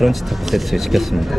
크런치 타코 세트 시켰습니다.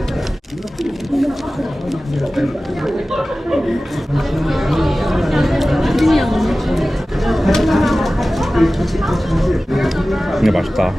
이게 맛있다.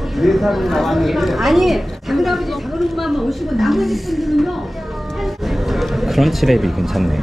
아니 작은 아버지 엄마만 오시고 나머지 분들은요 크런치 랩이 괜찮네.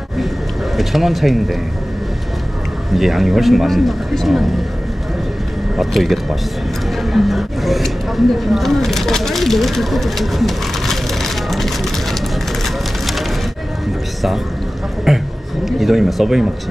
천원 차이인데 이게 양이 훨씬 많네. 어. 맛도 이게 더 맛있어. 근데 비싸. 이 돈이면 서브웨이 먹지.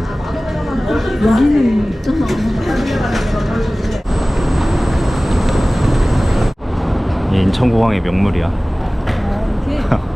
이 인천공항의 명물이야.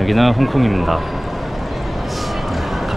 여기는 홍콩입니다.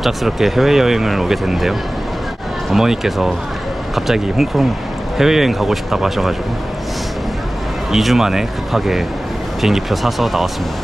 갑작스럽게 해외여행을 오게 됐는데요. 어머니께서 갑자기 홍콩 해외여행 가고 싶다고 하셔가지고 2주 만에 급하게 비행기표 사서 나왔습니다.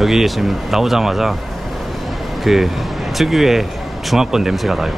여기 지금 나오자마자 그 특유의 중화권 냄새가 나요.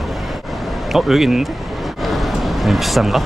어 여기 있는데? 비싼가?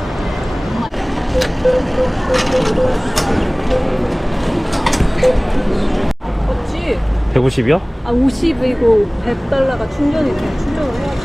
맞지? 150이요? 아 50이고 100달러가 충전이 돼 충전을 해야지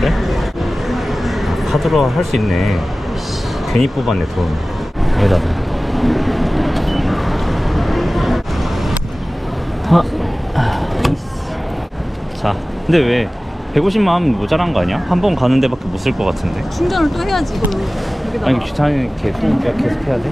그래? 아, 카드로 할 수 있네. 괜히 뽑았네 돈. 여기다. 아. 자, 근데 왜 150만 하면 모자란 거 아니야? 한 번 가는 데밖에 못 쓸 것 같은데. 충전을 또 해야지 이걸로 여기다가 아니 귀찮게 또 내가 계속 해야 돼?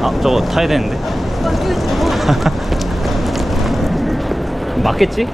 아 저거 타야 되는데 맞겠지?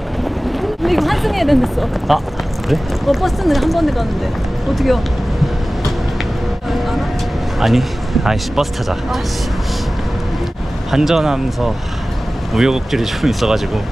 근데 이거 환승해야 된댔어 아 그래? 어 버스는 한 번에 가는데 어떻게요? 아니 아이씨 버스 타자 아씨 환전하면서 우여곡절이 좀 있어가지고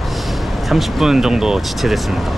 30분 정도 지체됐습니다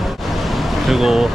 그리고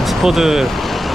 옥스포드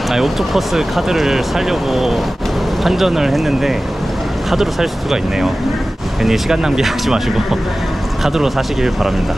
아니 옥토퍼스 카드를 사려고 환전을 했는데 카드로 살 수가 있네요. 괜히 시간 낭비하지 마시고 카드로 사시길 바랍니다.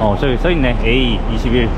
어 저기 써있네. A21.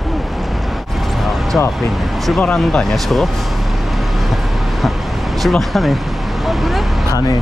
아, 저 앞에 있네. 출발하는 거 아니야 저거? 출발하네. 어 그래? 가네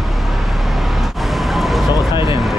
저거 타야 되는데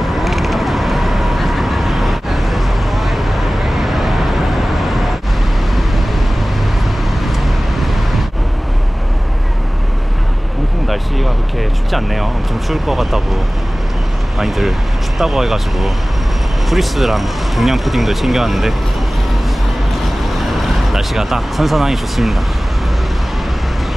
홍콩 날씨가 그렇게 춥지 않네요. 엄청 추울 것 같다고 많이들 춥다고 해가지고 프리스랑 동양 푸딩도 챙겨왔는데 날씨가 딱 선선하니 좋습니다.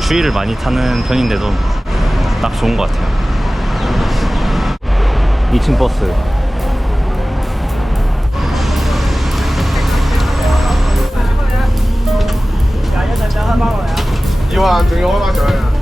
추위를 많이 타는 편인데도 딱 좋은 것 같아요. 2층 버스. 이왕 안 좋아요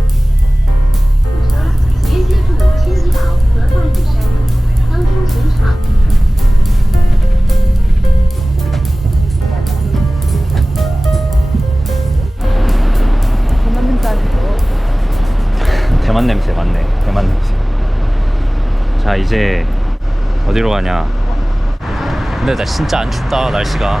진짜 안 춥다 날씨가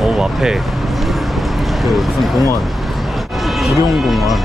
오 앞에 그 무슨 공원 구룡공원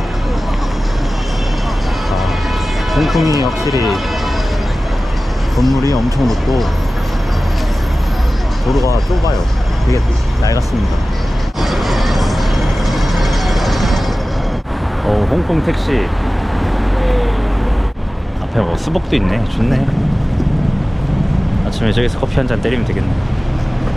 아, 홍콩이 확실히 건물이 엄청 높고 도로가 좁아요. 되게 낡았습니다. 어, 홍콩 택시. 앞에 뭐 수복도 있네. 좋네. 아침에 저기서 커피 한 잔 때리면 되겠네.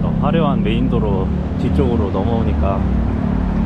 저 화려한 메인 도로 뒤쪽으로 넘어오니까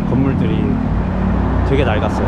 건물들이 되게 낡았어요.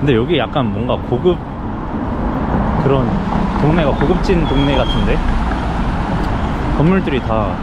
근데 여기 약간 뭔가 고급 그런 동네가 고급진 동네 같은데 건물들이 다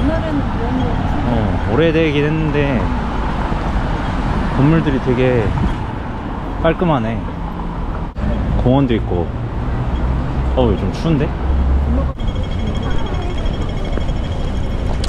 옛날에는 그런 거 어, 오래되긴 했는데 건물들이 되게 깔끔하네. 공원도 있고. 어우 좀 추운데?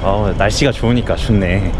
어 날씨가 좋으니까 좋네.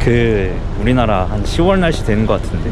그 우리나라 한 10월 날씨 되는 것 같은데.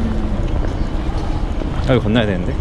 여기 건너야 되는데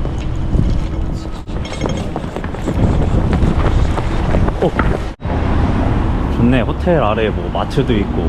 좋네 호텔 아래 뭐 마트도 있고.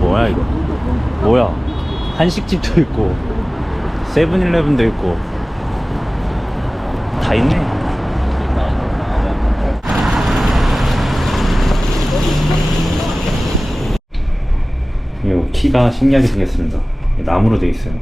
뭐야 이거? 뭐야? 한식집도 있고. 세븐일레븐도 있고. 다 있네. 이 키가 신기하게 생겼습니다. 나무로 되어 있어요.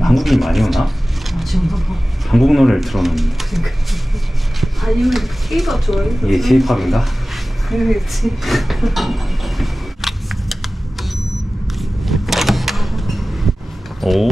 한국인 많이 오나? 한국 노래를 틀어놓는 아니면 K가 좋아해? 이게 K-팝인가? 그렇지. 오.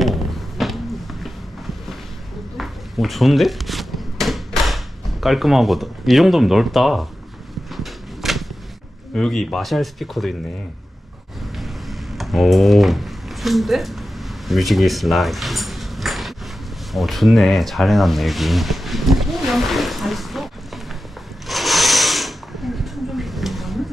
오, 좋은데? 깔끔하고, 너- 이 정도면 넓다. 여기 마샬 스피커도 있네. 오, 좋은데? 뮤직 이스 라이프. 어, 좋네. 잘 해놨네, 여기.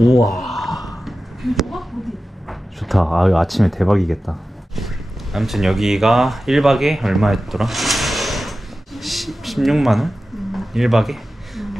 우와. 좋다. 아, 이거 아침에 대박이겠다. 아무튼 여기가 1박에 얼마였더라? 10, 16만원? 1박에?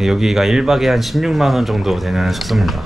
여기가 1박에 한 16만원 정도 되는 숙소입니다.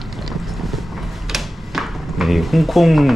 네, 이 홍콩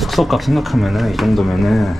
숙소값 생각하면은 이 정도면은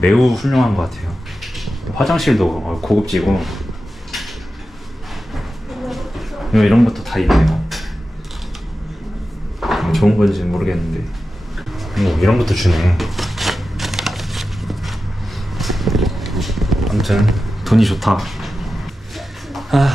매우 훌륭한 것 같아요. 화장실도 어, 고급지고 뭐 이런 것도 다 있네요. 어, 좋은 건지는 모르겠는데 뭐 이런 것도 주네. 아무튼 돈이 좋다. 아,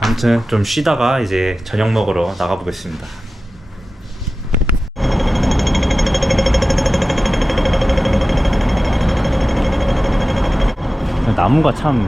아무튼 좀 쉬다가 이제 저녁 먹으러 나가 보겠습니다. 나무가 참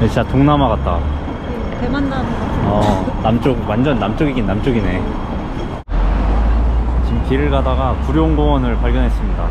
진짜 동남아 같다. 대만 나무 어 남쪽 완전 남쪽이긴 남쪽이네. 지금 길을 가다가 구룡공원을 발견했습니다.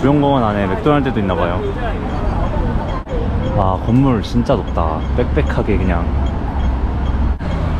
구룡공원 안에 맥도날드도 있나봐요. 와 건물 진짜 높다. 빽빽하게 그냥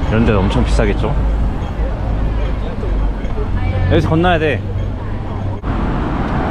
이런 데는 엄청 비싸겠죠? 여기서 건너야 돼.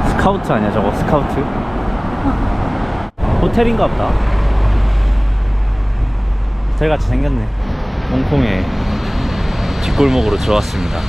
스카우트 아니야 저거 스카우트? 호텔인가 보다. 호텔 같이 생겼네. 홍콩의 뒷골목으로 들어왔습니다.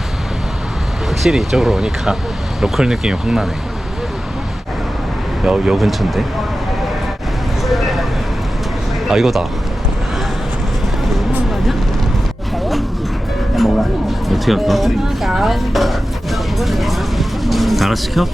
확실히 이쪽으로 오니까 로컬 느낌이 확 나네. 여, 여 근처인데? 아, 이거다. 어떻게 할까? 알아서 시켜? 네,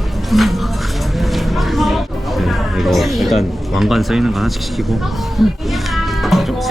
이거 일단 왕관 써 있는 거 하나씩 시키고 좀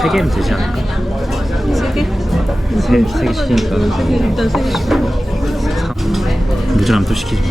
세 개면 되지 않을까? 세 개? 세, 세개 시키니까 일단 세개 시켜. 무절하면 또 시키지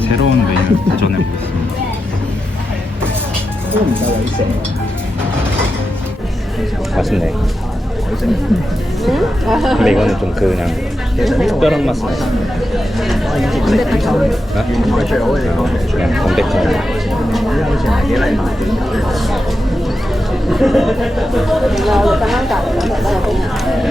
새로운 메뉴를 도전해 보겠습니다 맛있네 근데 이거는 좀 그 그냥 특별한 맛은 아니야 어? 그냥 담백한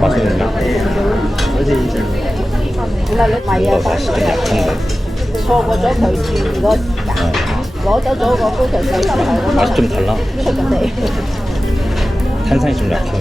맛있는데? 이거 맛이 좀 약한데 xô qua chỗ thời chuyện rồi bỏ chỗ chỗ của thời sự là thời 맛이 좀 달라 탄산이 좀 약해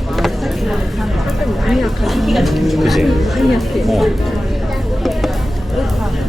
많이 약하지. 그지? 많이 약해. 어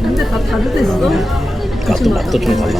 근데 다 다르댔어? 맛도 맛도 좀 달라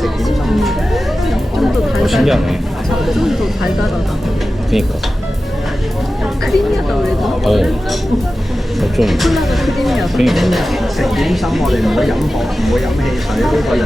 좀더 어, 달달. 신기하네 좀더 달달하다. 그니까 크리미하다 그래도. 어. 어, 좀 콜라가 크리미하다. 그러니까 食點心我哋唔會飲糖，唔會飲汽水，呢個就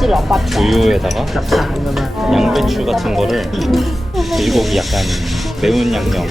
我哋 Xin lỗi bắp 우유에다가 執生噶嘛。 양배추 같은 거를 돼지고기 약간 매운 양념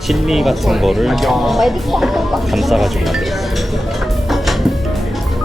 칠리 같은 거를 Mấy cái con tốt bắp 감싸가지고 만들었어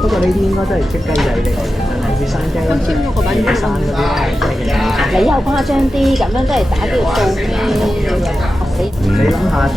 不過呢啲應該都係即雞仔嚟嘅，真係啲生雞。 향신료가 많이 生 들어가는 嗰啲係雞嘅。你又誇張啲，咁樣真係打啲個數機，學死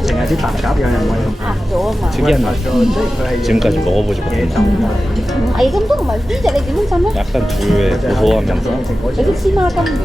제가 닭가뼈는 특이한 맛. 지금까지 먹어보지 못한 맛. 아, 이 정도는 맛 진짜 내가 괜찮아? 약간 두유의 고소하면서 되게 심하던 거.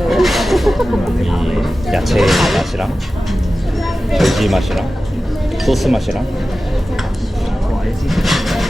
이 야채 맛이랑 돼지 맛이랑 소스 맛이랑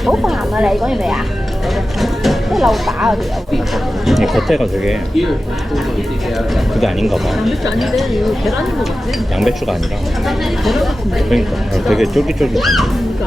오빠 안 말해, 이거는 왜야? 콜라우 따야 돼요. 이 겉에가 되게 그게 아닌가 봐. 양배추 아닌데 이거 계란인 것 같아. 양배추가 아니라 그러니까 어, 되게 쫄깃쫄깃한데. 음.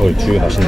어, 주유 맛있네.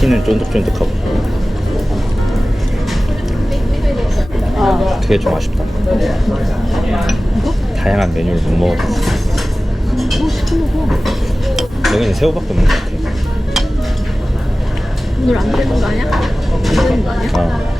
피는 쫀득쫀득하고 어. 그게 좀 아쉽다 다양한 메뉴를 못 먹어봤어 여기는 새우밖에 없는 것 같아 오늘 안 되는 거 아니야? 안 되는 거 아니야? 어.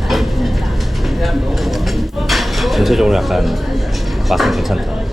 전체적으로 약간 맛은 괜찮다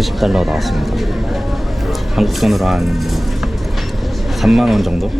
170달러 나왔습니다 한국 돈으로 한 3만원 정도?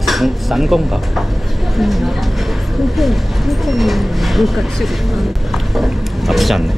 싼, 싼 건가? 나쁘지 않네.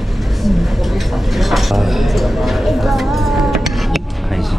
아, 간식.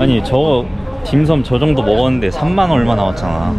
아니 저 딤섬 저 정도 먹었는데 3만 얼마 나왔잖아.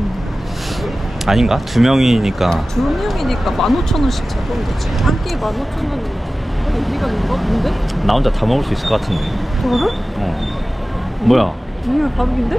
아닌가? 두 명이니까 두 명이니까 15,000원씩 잡으면 되지. 한 끼에 15,000원이면 우리가 는가 본데? 나 혼자 다 먹을 수 있을 것 같은데. 그거를? 어. 뭐야? 오늘 밥인데?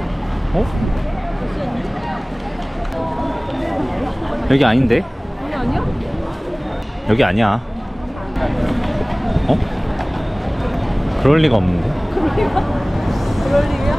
어? 여기 아닌데? 아니 아니야? 여기 아니야. 어? 그럴 리가 없는데? 그럴 일이야?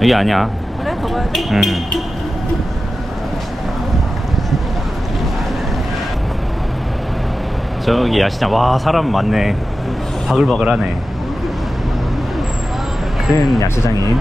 여기 아니야. 돼. 음. 저기 야시장 와 사람 많네 바글바글하네 큰 야시장인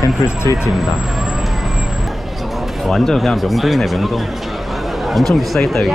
템플 스트리트입니다 완전 그냥 명동이네 명동 엄청 비싸겠다 여기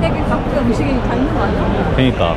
세계 각국 음식이 거 아니야? 그러니까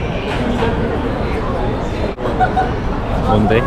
뭔데?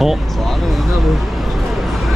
어?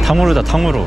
탕후루다 탕후루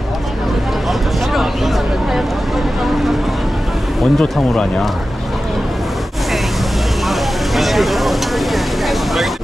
원조 탕후루 아니야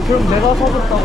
그럼 내가 사줬다고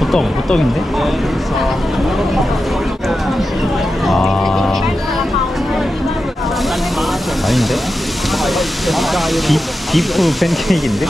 호떡 호떡인데? 아 아닌데? 비, 비프 팬케이크인데?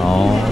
어.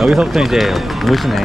여기서부터 이제 오시네.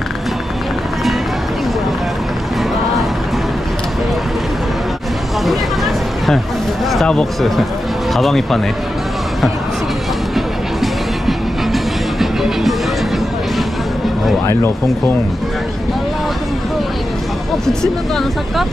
스타벅스 가방이 파네. 오, I love 홍콩. 어 붙이는 거 하나 살까?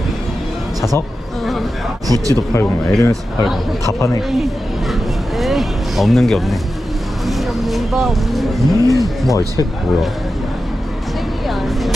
자석? 어. 구찌도 팔고, 에르메스 팔고, 다 파네. 에이 없는 게 없네. 없는 거 없는 음, 와, 이책 뭐야? 책이 아니야.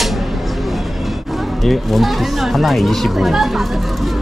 1 원피스 하나에 25.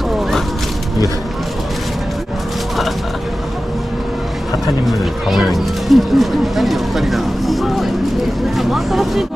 어. 이게 핫한 인물 다 모여있네. 잠깐만 떨어지.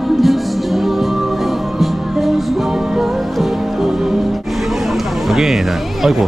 여기는, 아이고,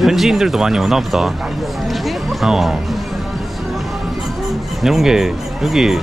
현지인들도 많이 오나 보다. 어. 이런 게, 여기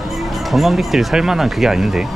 관광객들이 살만한 그게 아닌데.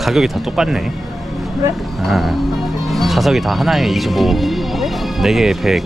가격이 다 똑같네. 왜? 아, 자석이 다 하나에 25, 4개에 100.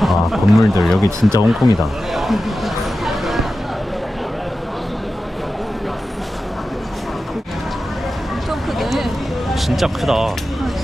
아, 건물들 여기 진짜 홍콩이다. 엄청 크네. 진짜 크다.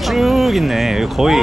쭉 있네. 여기 거의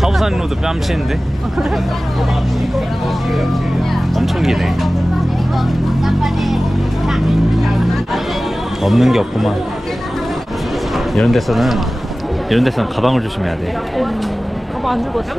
하우산 로드 뺨치는데? 엄청 기네. 없는 게 없구만. 이런 데서는 이런 데서는 가방을 조심해야 돼. 가방 안 들고 왔어?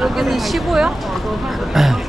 여기는 15야?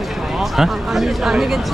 어? 아니, 아니겠지?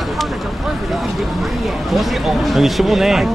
여기 15네.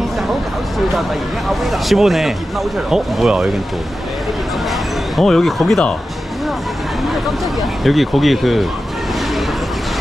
15네. 어? 뭐야, 여긴 또. 어, 여기 거기다. 깜짝이야. 여기 거기 그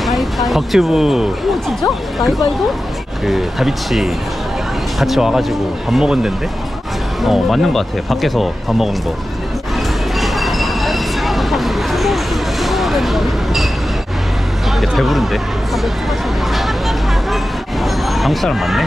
나이바이. 덕튜브 오, 진짜? 나이바이도? 그 다비치 같이 와가지고 밥 먹은 데인데? 어, 맞는 것 같아. 밖에서 밥 먹은 거. 근데 배부른데? 한국 사람 많네.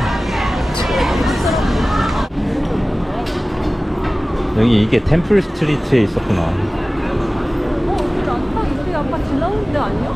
여기 이게 템플 스트리트에 있었구나. 어, 우리 아까, 우리 아까 지나온 데 아니야?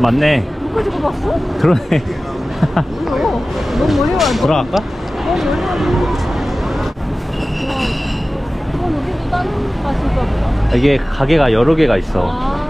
맞네. 여기까지 가봤어? 그러네. 어, 너무 멀리 왔는데? 돌아갈까? 너무 멀리 왔는데? 와, 어, 여기도 다른 맛인가 보다. 이게 가게가 여러 개가 있어. 아.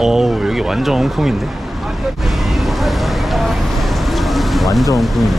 어우 여기 완전 홍콩인데? 완전 홍콩이네.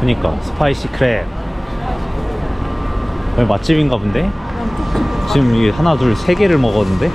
그니까 스파이시 크랩 여기 맛집인가 본데? 지금 이게 하나 둘 세 개를 먹었는데?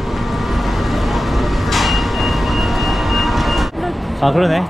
아 그러네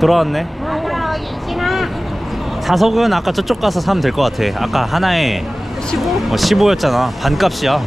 돌아왔네 자석은 아까 저쪽 가서 사면 될 것 같아 아까 하나에 15? 어, 15였잖아 반값이야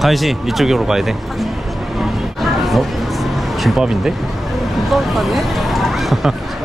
가희씨 이쪽으로 가야 돼 어? 김밥인데? 가네?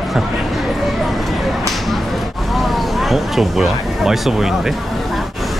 어? 저거 뭐야? 맛있어 보이는데?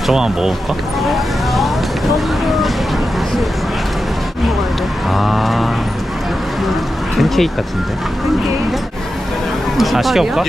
저거 한번 먹어볼까? 아 팬케이크 같은데? 아 시켜볼까?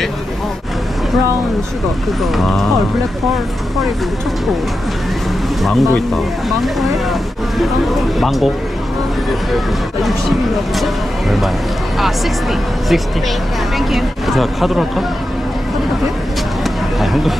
브라운 슈거 그거 아. 펄 블랙 펄 펄이고 초코 망고 있다 망고에 망고 망고 60이었지? 얼마야? Uh, 60. 60? Thank you. 제가 카드로 할까? 카드가 돼? 아니 현금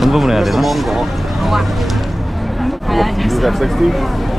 현금으로 해야 되나? You got 60?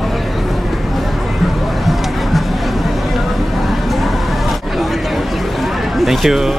땡큐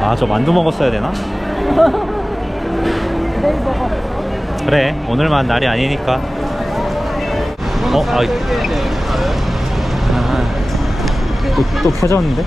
아 저 만두 먹었어야 되나? 내일 먹어 그래 오늘만 날이 아니니까 어? 아, 아 또, 또 켜졌는데?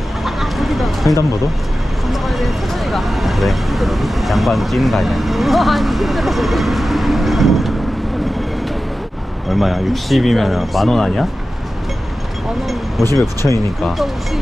횡단보도? 그래 양반 찌는 거 아니야 얼마야? 60이면 만원 아니야? 만원 50에 9천이니까 또 혹시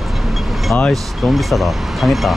아이씨 너무 비싸다. 당했다.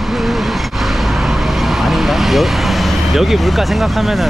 아닌가? 여, 여기 물가 생각하면은.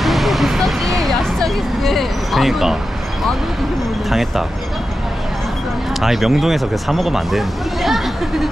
그렇게 비싸게 야시장에 그러니까. 당했다. 아이 명동에서 그 사먹으면 안 되는데. 아니.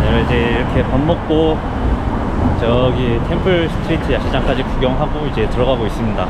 네, 이제 이렇게 밥 먹고 저기 템플 스트리트 야시장까지 구경하고 이제 들어가고 있습니다.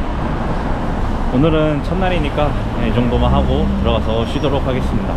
오늘은 첫날이니까 네, 이 정도만 하고 들어가서 쉬도록 하겠습니다.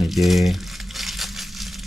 이게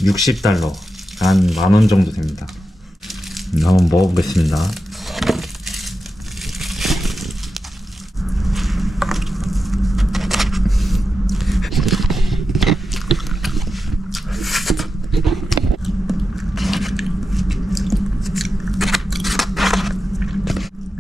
60달러 한 만 원 정도 됩니다. 음, 한번 먹어보겠습니다.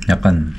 약간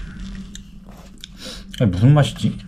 아니, 무슨 맛이지?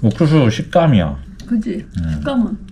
옥수수 식감이야. 그지? 식감은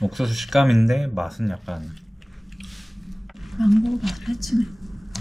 옥수수 식감인데 맛은 약간 망고가 패치네.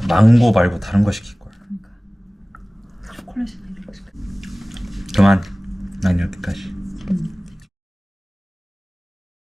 망고 말고 다른 거 시킬 거야. 초콜릿이나 이런 거. 그만. 난 이렇게까지.